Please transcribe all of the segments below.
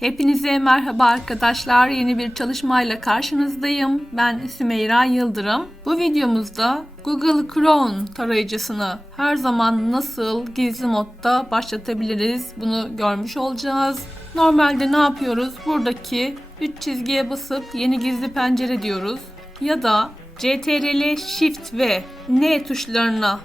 Hepinize merhaba arkadaşlar. Yeni bir çalışmayla karşınızdayım. Ben Sümeyra Yıldırım. Bu videomuzda Google Chrome tarayıcısını her zaman nasıl gizli modda başlatabiliriz bunu görmüş olacağız. Normalde ne yapıyoruz? Buradaki 3 çizgiye basıp yeni gizli pencere diyoruz. Ya da CTRL Shift ve N tuşlarına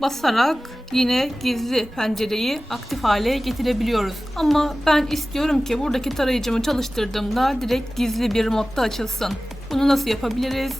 basarak yine gizli pencereyi aktif hale getirebiliyoruz. Ama ben istiyorum ki buradaki tarayıcımı çalıştırdığımda direkt gizli bir modda açılsın. Bunu nasıl yapabiliriz?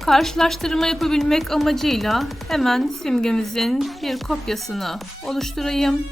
Karşılaştırma yapabilmek amacıyla hemen simgemizin bir kopyasını oluşturayım.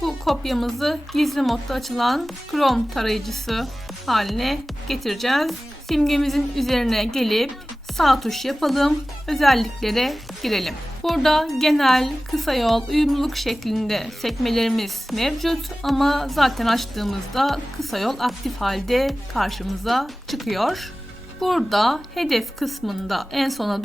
Bu kopyamızı gizli modda açılan Chrome tarayıcısı haline getireceğiz. Simgemizin üzerine gelip sağ tuş yapalım, özelliklere girelim. Burada genel, kısa yol, uyumluluk şeklinde sekmelerimiz mevcut ama zaten açtığımızda kısa yol aktif halde karşımıza çıkıyor. Burada hedef kısmında en sona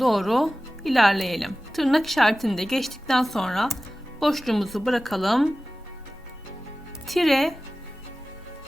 doğru ilerleyelim. Tırnak işaretini de geçtikten sonra boşluğumuzu bırakalım. Tire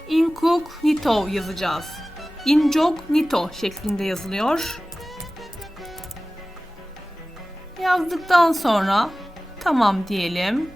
incognito yazacağız. Incognito şeklinde yazılıyor. Yazdıktan sonra tamam diyelim.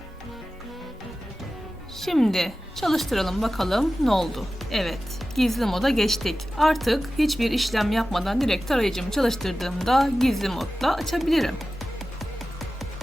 Şimdi çalıştıralım bakalım ne oldu. Evet gizli moda geçtik. Artık hiçbir işlem yapmadan direkt tarayıcımı çalıştırdığımda gizli modda açabilirim.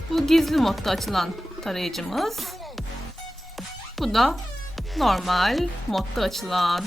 Bu gizli modda açılan tarayıcımız. Bu da normal modda açılan.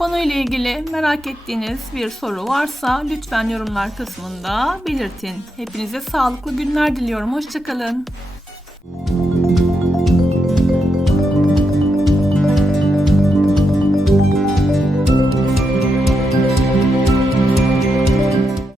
Konuyla ilgili merak ettiğiniz bir soru varsa lütfen yorumlar kısmında belirtin. Hepinize sağlıklı günler diliyorum. Hoşçakalın.